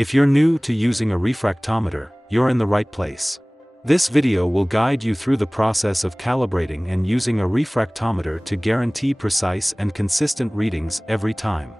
If you're new to using a refractometer, you're in the right place. This video will guide you through the process of calibrating and using a refractometer to guarantee precise and consistent readings every time.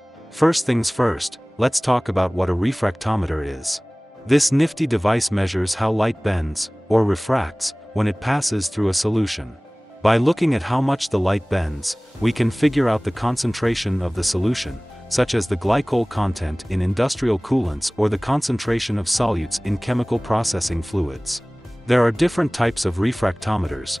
First things first, let's talk about what a refractometer is. This nifty device measures how light bends, or refracts, when it passes through a solution. By looking at how much the light bends, we can figure out the concentration of the solution, such as the glycol content in industrial coolants or the concentration of solutes in chemical processing fluids. There are different types of refractometers,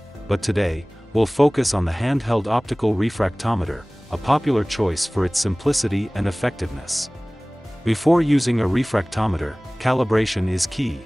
but today, we'll focus on the handheld optical refractometer, a popular choice for its simplicity and effectiveness. Before using a refractometer, calibration is key.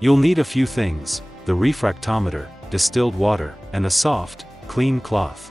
You'll need a few things, the refractometer, distilled water, and a soft, clean cloth.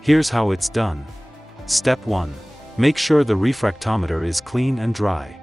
Here's how it's done. Step 1. Make sure the refractometer is clean and dry.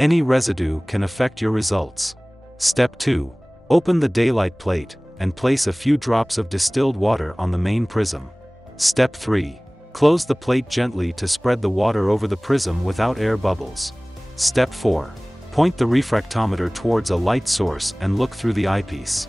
Any residue can affect your results. Step 2. Open the daylight plate, and place a few drops of distilled water on the main prism. Step 3. Close the plate gently to spread the water over the prism without air bubbles. Step 4. Point the refractometer towards a light source and look through the eyepiece.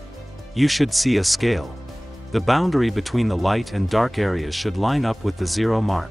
You should see a scale. The boundary between the light and dark areas should line up with the zero mark.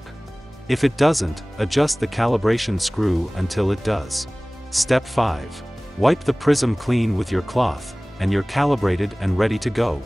If it doesn't, adjust the calibration screw until it does. Step 5. Wipe the prism clean with your cloth, and you're calibrated and ready to go.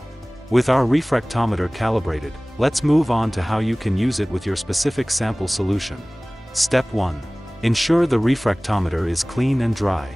With our refractometer calibrated, let's move on to how you can use it with your specific sample solution. Step 1. Ensure the refractometer is clean and dry.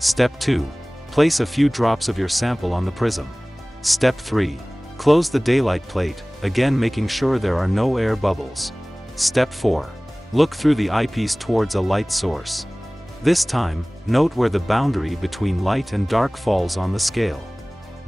Step 2. Place a few drops of your sample on the prism. Step 3. Close the daylight plate, again making sure there are no air bubbles. Step 4. Look through the eyepiece towards a light source. This time, note where the boundary between light and dark falls on the scale.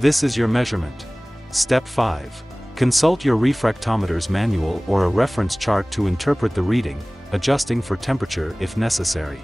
This is your measurement. Step 5. Consult your refractometer's manual or a reference chart to interpret the reading, adjusting for temperature if necessary.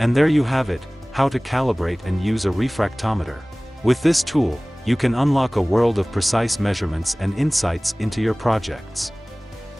And there you have it, how to calibrate and use a refractometer. With this tool, you can unlock a world of precise measurements and insights into your projects.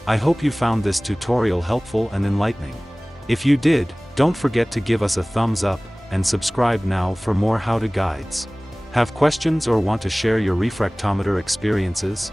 I hope you found this tutorial helpful and enlightening. If you did, don't forget to give us a thumbs up, and subscribe now for more how-to guides. Have questions or want to share your refractometer experiences?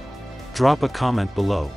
Drop a comment below.